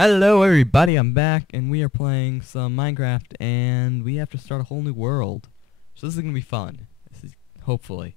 Hello everybody, I'm back and we are playing some Minecraft and we have to start a whole new world. So this is gonna be fun. This is hopefully.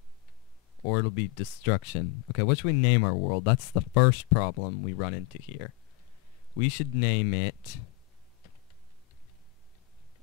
Or it'll be destruction. Okay, what should we name our world? That's the first problem we run into here. We should name it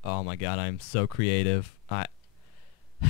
Oh my god, I'm so creative. I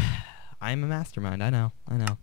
I'm a mastermind, I know, I know.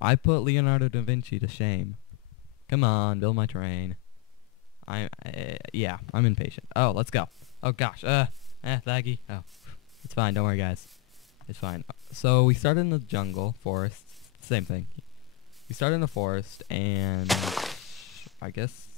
I put Leonardo da Vinci to shame. Come on, build my terrain. I, yeah, I'm impatient. Oh, let's go. Oh gosh, uh, eh, laggy. Oh, it's fine. Don't worry, guys. It's fine. So we started in the jungle, forest, same thing. We started in the forest, and I guess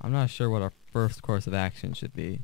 I'm not sure what our first course of action should be.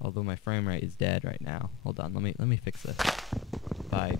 Although my frame rate is dead right now. Hold on, let me let me fix this by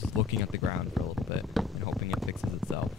just looking at the ground for a little bit and hoping it fixes itself.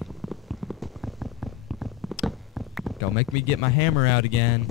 Don't make me get my hammer out again.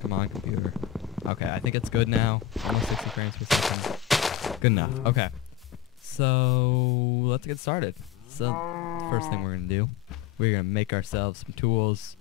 Come on, computer. Okay, I think it's good now. Almost 60 frames per second. Good enough. Okay. So, let's get started. So, first thing we're going to do, we're going to make ourselves some tools,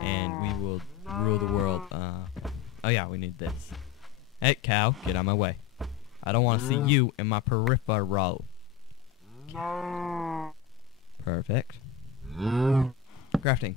and we will rule the world. Uh, oh yeah, we need this. Hey, cow, get out of my way. I don't want to see you in my peripheral. Perfect. Crafting.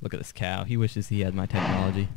Look at this cow. He wishes he had my technology.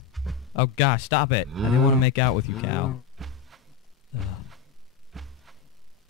Oh gosh, stop it. I didn't want to make out with you, cow.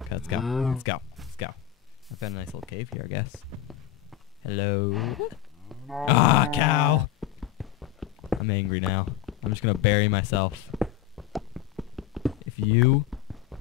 Okay, let's go. Let's go. Let's go. I found a nice little cave here, I guess. Hello? Ah, cow! I'm angry now. I'm just gonna bury myself. If you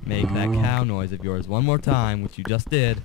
make that cow noise of yours one more time, which you just did,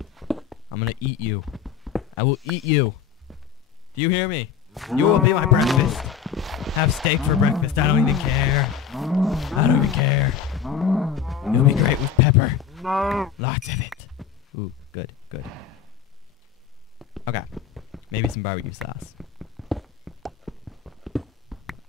I'm gonna eat you. I will eat you. Do you hear me? You will be my breakfast. Have steak for breakfast. I don't even care. I don't even care. It'll be great with pepper. Lots of it. Ooh, good, good. Okay. Maybe some barbecue sauce.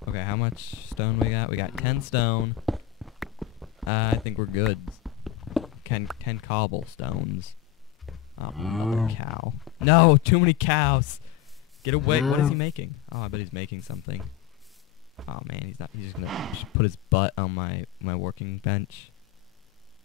Okay, how much stone we got? We got 10 stone. Uh, I think we're good. 10, 10 cobblestones. Oh, mother cow. No, too many cows. Get away. What is he making? Oh, I bet he's making something. Oh man, he's not. He's just gonna just put his butt on my my working bench.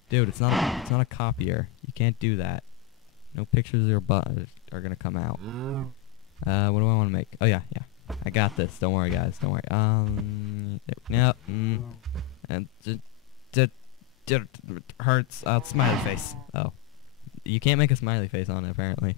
Dude, it's not. A, it's not a copier. You can't do that. No pictures of your butt are gonna come out. Uh, what do I want to make? Oh yeah, yeah. I got this. Don't worry, guys. Don't worry. Um, yep. Mm, and it hurts. Uh, smiley face. Oh. You can't make a smiley face on it, apparently.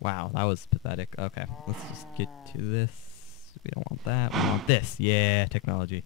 Wow, that was pathetic. Okay, let's just get to this. We don't want that. We want this. Yeah, technology.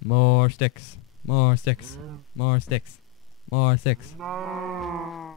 More sticks. More sticks. More sticks. More sticks. Right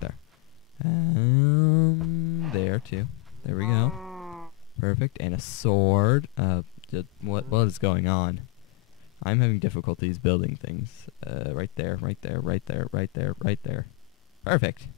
there. Um, there too. There we go. Perfect. And a sword. Uh, what what is going on? I'm having difficulties building things. Uh, right there, right there, right there, right there, right there. Perfect.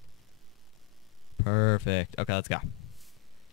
Perfect. Okay, let's go.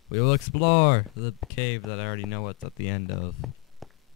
We will explore the cave that I already know what's at the end of.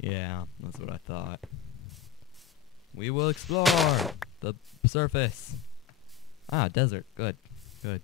Yeah, that's what I thought. We will explore the surface. Ah, desert. Good. Good.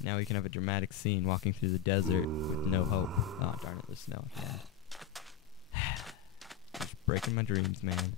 Now we can have a dramatic scene walking through the desert with no hope. Oh, darn it, there's snow. Breaking my dreams, man.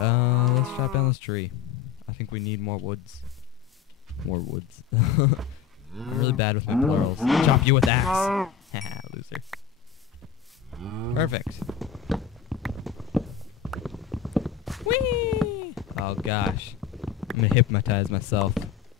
Uh, let's chop down this tree. I think we need more woods. More woods. I'm really bad with my plurals. Chop you with axe. Haha, loser. Perfect. Whee! Oh gosh. I'm gonna hypnotize myself.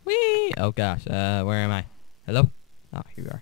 Whee! Oh gosh. Uh, where am I? Hello? Oh, here we are.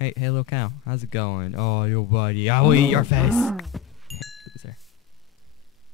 Hey, hey, little cow. How's it going? Oh, your buddy. I will eat your face. Loser.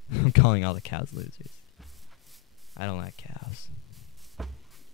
I'm calling all the cows losers. I don't like cows.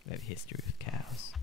We have a history with cows.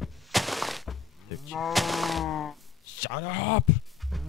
Shut up!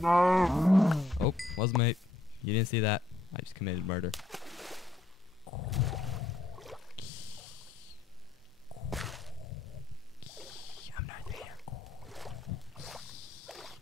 Oh, was mate. You didn't see that. I just committed murder.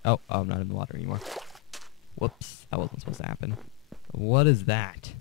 Oh, oh, I'm not in the water anymore. Whoops, that wasn't supposed to happen. What is that?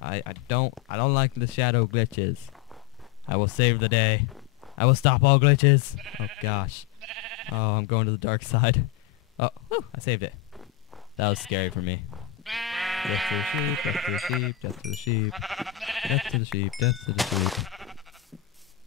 I, I don't I don't like the shadow glitches. I will save the day. I will stop all glitches. Oh gosh. Oh, I'm going to the dark side. Oh, whew, I saved it. That was scary for me. Death to the sheep, death to the sheep, death to the sheep, death to the sheep, death to the sheep.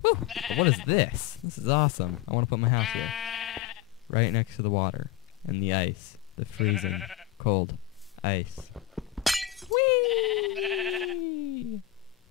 Whew, what is this? This is awesome. I want to put my house here. Right next to the water and the ice. The freezing cold ice. Whee!